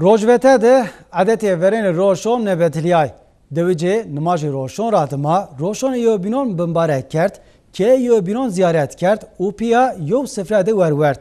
Rojvete de adetê verên roşon nebetiliyay. Dewicê nimajê roşon radima roşon yobînon bimbarek kert, kê yobînon ziyaret kert û piya yob sifre de werwert.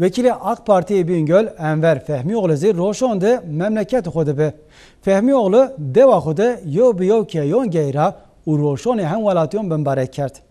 Vekîlê AK Partiyê Bingöl Enver Fehmioğlu zê roşon de memleketê xwe dibe. Fehmioğlu dewa xwe de yob bi yob keyon geyra û roşonê hem welatiyon bimbarek kert.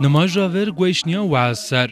Nimaja ver گویشنیا و سر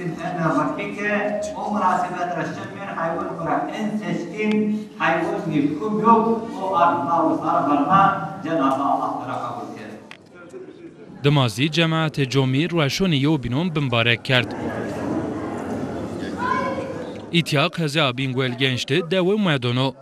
نفس استیم انا وكيكه ومناسبات رشمين حيوان كرة ان سيستم حيوان يفكم يوم وارنا وصار برنا جناب الله تعالى قبول كره دمازی جماعت جومی روشون یو بینون بمبارک کرد. ایتیاق هزا بینگویل گنشته دو مدونو.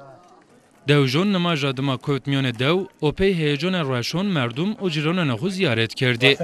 Devjon nemaja dima kovtmiyone dev, opey heyecone raşon merdum o cirona nehu ziyaret kerdi.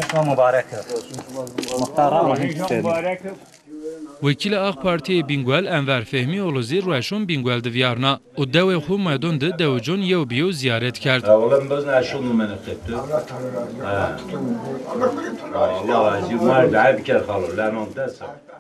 Vekil AK Partiye Bingöl Enver Fehmi oğlu zir raşon Bingöl diyarına. O dev ehu meydon de devjon yev biyo ziyaret kerdi. Oğlum biz neşon mu menektetti? Allah acı merdahe bir kere kalır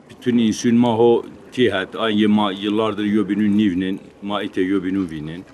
Bütün insülma ho cihet, ay yıllardır yobinun nivnin, maite yobinun vinin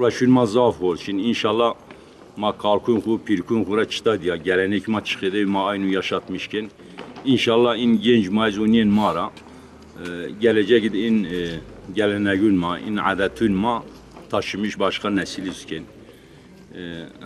Raşun ma zaf olsun inşallah ma kalkun hu pirkun hura çıta diye gelenek ma çıkıdı ma aynı yaşatmışken inşallah in genç mazuniyen mara e, gelecek in e, geleneğün ma in adetün ma taşımış başka nesil isken.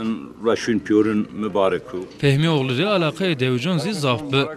ان رشون پیورن مبارکو فهمی اولوزی علاقه دوجون زی زاف به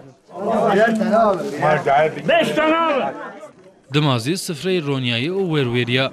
دمازی سفره رونیایی و ورویریا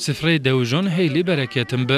سفره دوجون هیلی برکتیم ب.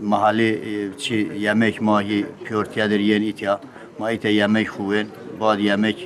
محلی چی یمک ماهی پیورتیا در ایتیا ما ماهیت یمک خوبن بعد یمک.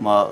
ما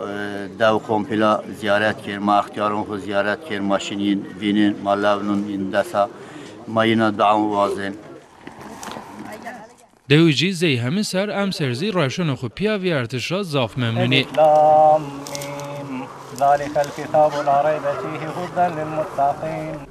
دو کمپلا زیارت کرد ما اختیارون خو زیارت کرد ماشینین وینین مالاونون این دسا ما اینا دعوان وازن. دوجی جی زی همی سر امسرزی راشن خو پیا ویارتش را زاف ممنونی. ذلك الكتاب لا ريب فيه هدى للمتقين.